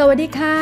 สวัสดีค่ะ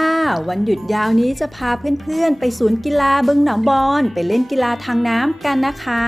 วันหยุดยาวนี้จะพาเพื่อนๆ ไปศูนย์กีฬาบึงหนองบอนไปเล่นกีฬาทางน้ำกันนะคะ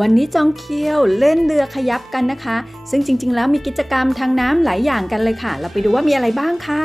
วันนี้จองเคียวเล่นเรือขยับกันนะคะ ซึ่งจริงๆ แล้วมีกิจกรรมทางน้ำหลายอย่างกันเลยค่ะ เราไปดูว่ามีอะไรบ้างค่ะ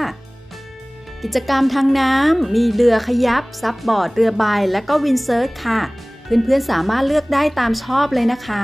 กิจกรรมทางน้ำมีเรือขยับซับบอร์ดเรือใบและก็วินเซิร์ฟค่ะ เพื่อนๆสามารถเลือกได้ตามชอบเลยนะคะ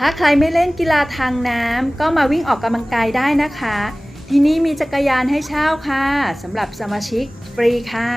ถ้าใครไม่เล่นกีฬาทางน้ำก็มาวิ่งออกกำลังกายได้นะคะ ที่นี่มีจักรยานให้เช่าค่ะสำหรับสมาชิกฟรีค่ะ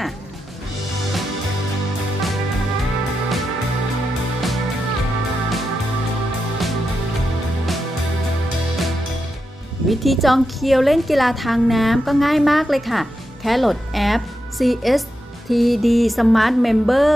วิธีจองเคิวเล่นกีฬาทางน้ำก็ง่ายมากเลยค่ะ แค่โหลดแอป CSTD Smart Member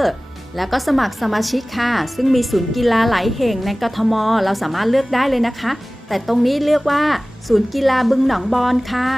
แล้วก็สมัครสมาชิกค่ะ ซึ่งมีศูนย์กีฬาหลายแห่งในกทม เราสามารถเลือกได้เลยนะคะ แต่ตรงนี้เรียกว่า ศูนย์กีฬาบึงหนองบอนค่ะ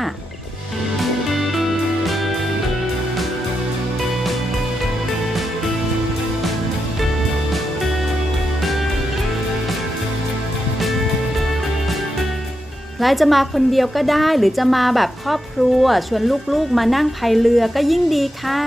ใครจะมาคนเดียวก็ได้ หรือจะมาแบบครอบครัว ชวนลูกๆมานั่งพายเรือก็ยิ่งดีค่ะ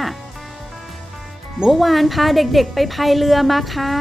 เมื่อวานพาเด็กๆไปพายเรือมาค่ะ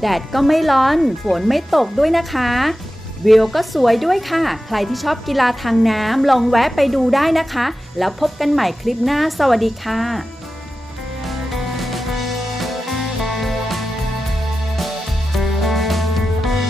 แดดก็ไม่ร้อน ฝนไม่ตกด้วยนะคะ วิวก็สวยด้วยค่ะ ใครที่ชอบกีฬาทางน้ำลองแวะไปดูได้นะคะ แล้วพบกันใหม่คลิปหน้า สวัสดีค่ะ